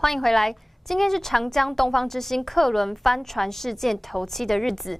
欢迎回来。今天是长江东方之星客轮帆船事件头七的日子，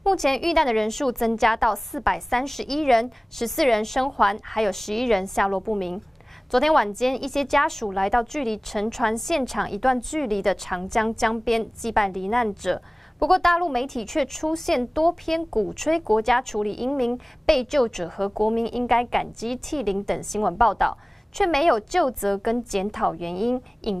目前遇难的人数增加到四百三十一人，十四人生还，还有十一人下落不明。昨天晚间，一些家属来到距离沉船现场一段距离的长江江边祭拜罹难者。不过，大陆媒体却出现多篇鼓吹国家处理英明、被救者和国民应该感激涕零等新闻报道。却没有就责跟检讨原因，引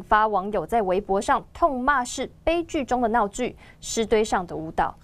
发网友在微博上痛骂是悲剧中的闹剧，尸堆上的舞蹈。